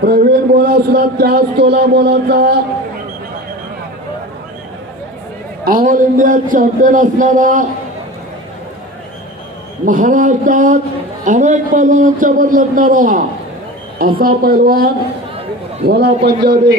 प्रवीण बोला सुद्धा त्याच तोला बोलाचा. ऑल इंडिया चॅम्पियन असणारा महाराष्ट्रात अनेक पैलवानांच्या लढणारा असा पैलवान भोला पंजाबी.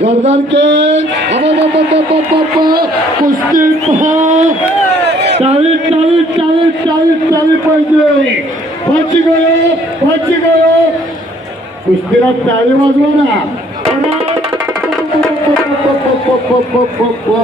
गर्दन के कुस्ती पहा. चाळीस चाळीस चाळीस चाळीस चाळीस पाहिजे. पंच गयो कुस्तीला टाळी वाजवा ना।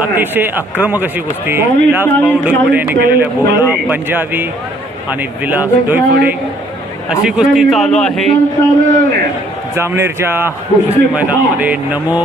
अतिशय आक्रमक अशी कुस्ती. विलास भाऊ डोईफोडे यांनी केलेल्या बोला पंजाबी आणि विलास डोईफोडे अशी कुस्ती चालू आहे. जामनेरच्या कुस्ती मैदानामध्ये नमो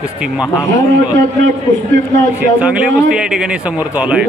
कुस्ती महाकुंभ. चांगली कुस्ती या ठिकाणी समोर चालू आहे.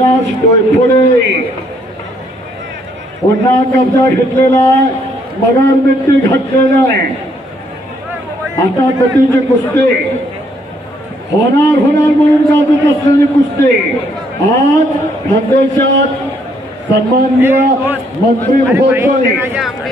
पुन्हा कब्जा घेतलेला मिट्टी घातलेला आहे. आता कधीची कुस्ती. होणार होणार म्हणून गाजत असलेली कुस्ती. आज खानदेशात सन्माननीय मंत्री महोदय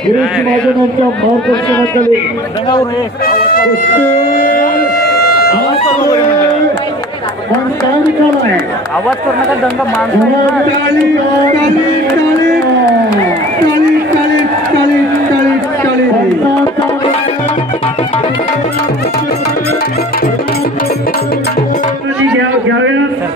गिरीश महाजन यांच्या मार्गदर्शनाखाली कुस्ती पण काय निकाल आहे आवाज करू नका दंग टाळी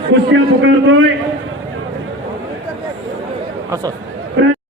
कुस्त्या पुकारतोय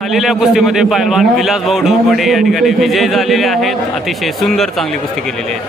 झालेल्या कुस्तीमध्ये पैलवान विलास भाऊ ढोरपडे या ठिकाणी विजय झालेले आहेत. अतिशय सुंदर चांगली कुस्ती केलेली आहे.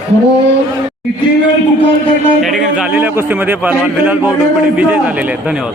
या ठिकाणी झालेल्या कुस्तीमध्ये पैलवान विलास भाऊ ढोरपडे विजय झालेले आहेत. धन्यवाद.